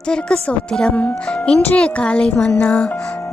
கர்த்தருக்கு சோத்திரம். இன்றைய காலை மன்னா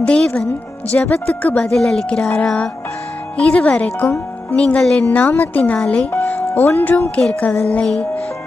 தேவன் ஜெபத்துக்கு பதிலளிக்கிறாரா? இதுவரைக்கும் நீங்கள் என் நாமத்தினாலே ஒன்றும் கேட்கவில்லை.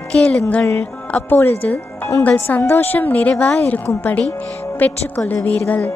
கேளுங்கள் அப்பொழுது உங்கள் சந்தோஷம் நிறைவாக இருக்கும்படி பெற்றுக்கொள்ளுவீர்கள்.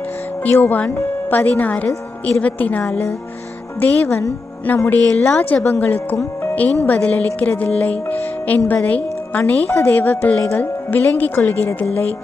யோவான் பதினாறு இருபத்தி நாலு தேவன் நம்முடைய எல்லா ஜெபங்களுக்கும் ஏன் பதிலளிக்கிறதில்லை? என்பதை அநேக தேவ பிள்ளைகள் விளங்கிக் கொள்கிறதில்லை.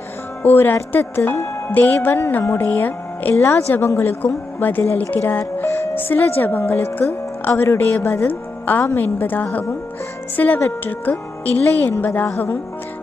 ஓர் அர்த்தத்தில் தேவன் நம்முடைய எல்லா ஜெபங்களுக்கும் பதிலளிக்கிறார். சில ஜெபங்களுக்கு அவருடைய பதில் ஆம் என்பதாகவும் சிலவற்றிற்கு இல்லை என்பதாகவும்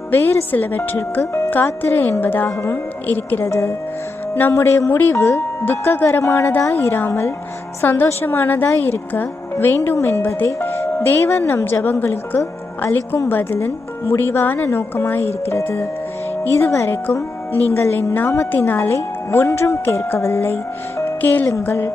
வேறு சிலவற்றிற்கு காத்திரு என்பதாகவும் இருக்கிறது. நம்முடைய முடிவு துக்ககரமானதாய் இராமல் சந்தோஷமானதாய் இருக்க வேண்டும் என்பதே தேவன் நம் ஜெபங்களுக்கு அளிக்கும் பதிலின் முடிவான நோக்கமாய் இருக்கிறது இதுவரைக்கும் நீங்கள் என் நாமத்தினாலே ஒன்றும் கேட்கவில்லை. கேளுங்கள்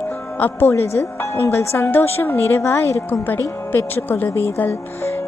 அப்பொழுது உங்கள் சந்தோஷம் நிறைவாயிருக்கும்படி பெற்றுக்கொள்ளுவீர்கள்.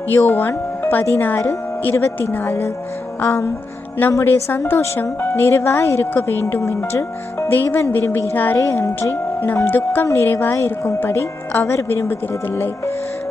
யோவான் பதினாறு இருபத்தி நாலு ஆம் நம்முடைய சந்தோஷம் நிறைவாய் இருக்க வேண்டும் என்று தேவன் விரும்புகிறாரே அன்றி நம் துக்கம் நிறைவாய் இருக்கும்படி அவர் விரும்புகிறதில்லை.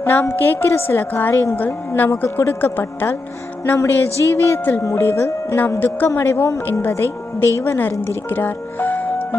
நாம் கேட்கிற சில காரியங்கள் நமக்கு கொடுக்கப்பட்டால் நம்முடைய ஜீவியத்தில் முடிவு நாம் துக்கமடைவோம் என்பதை தெய்வன் அறிந்திருக்கிறார்.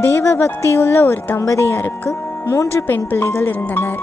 தேவ பக்தியுள்ள ஒரு தம்பதியாருக்கு மூன்று பெண் பிள்ளைகள் இருந்தனர்.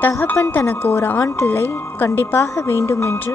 தகப்பன் தனக்கு ஒரு ஆண் பிள்ளை கண்டிப்பாக வேண்டும் என்று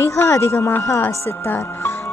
மிக அதிகமாக ஆசித்தார்.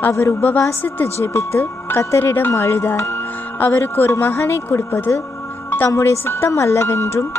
அவர் உபவாசித்து ஜெபித்து கத்தரிடம் அழுதார். அவருக்கு ஒரு மகனை கொடுப்பது தம்முடைய சித்தம் அல்லவென்றும்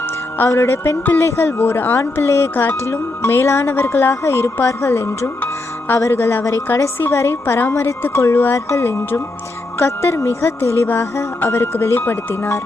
அவருடைய பெண் பிள்ளைகள் ஒரு ஆண் பிள்ளையை காட்டிலும் மேலானவர்களாக இருப்பார்கள் என்றும் அவர்கள் அவரை கடைசி வரை பராமரித்து கொள்வார்கள் என்றும் கத்தர் மிக தெளிவாக அவருக்கு வெளிப்படுத்தினார்.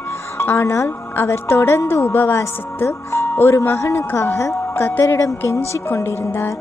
ஆனால் அவர் தொடர்ந்து உபவாசித்து ஒரு மகனுக்காக கத்தரிடம் கெஞ்சி கொண்டிருந்தார்.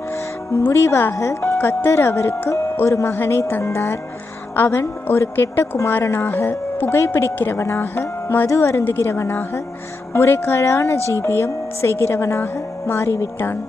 முடிவாக கத்தர் அவருக்கு ஒரு மகனை தந்தார். அவன் ஒரு கெட்ட குமாரனாக புகைப்பிடிக்கிறவனாக மது அருந்துகிறவனாக முறைகேடான ஜீவியம் செய்கிறவனாக மாறிவிட்டான்.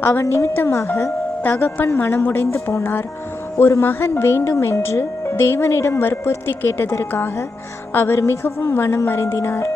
அவன் நிமித்தமாக தகப்பன் மனமுடைந்து போனார். ஒரு மகன் வேண்டும் என்று தேவனிடம் வற்புறுத்தி கேட்டதற்காக அவர் மிகவும் மனம் வருந்தினார்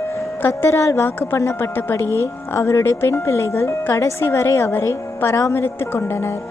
கத்தரால் வாக்கு பண்ணப்பட்டபடியே அவருடைய பெண் பிள்ளைகள் கடைசி வரை அவரை பராமரித்து கொண்டனர்.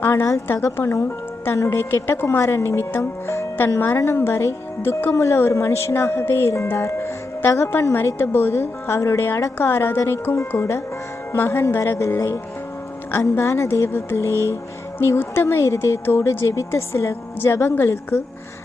ஆனால் தகப்பனும் தன்னுடைய கெட்ட குமாரன் நிமித்தம் தன் மரணம் வரை துக்கமுள்ள ஒரு மனுஷனாகவே இருந்தார். தகப்பன் மறித்தபோது அவருடைய அடக்க ஆராதனைக்கும் கூட மகன் வரவில்லை. அன்பான தேவ பிள்ளையே நீ உத்தம இருதயத்தோடு ஜெபித்த சில ஜபங்களுக்கு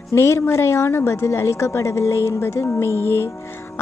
நேர்மறையான பதில் அளிக்கப்படவில்லை என்பது மெய்யே.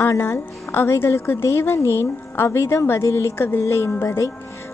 ஆனால் அவைகளுக்கு தேவன் ஏன் அவ்விதம் பதிலளிக்கவில்லை என்பதை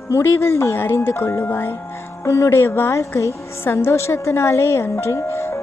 முடிவில் நீ அறிந்து கொள்ளுவாய். உன்னுடைய வாழ்க்கை சந்தோஷத்தினாலே அன்றி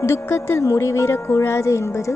துக்கத்தில் முடிவீரக்கூடாது என்பது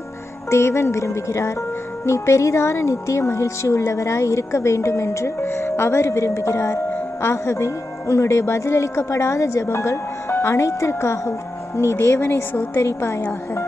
தேவன் விரும்புகிறார். நீ பெரிதான நித்திய மகிழ்ச்சி உள்ளவராய் இருக்க வேண்டும் என்று அவர் விரும்புகிறார். ஆகவே உன்னுடைய பதிலளிக்கப்படாத ஜெபங்கள் அனைத்திற்காகவும் நீ தேவனை சோத்தரிப்பாயாக.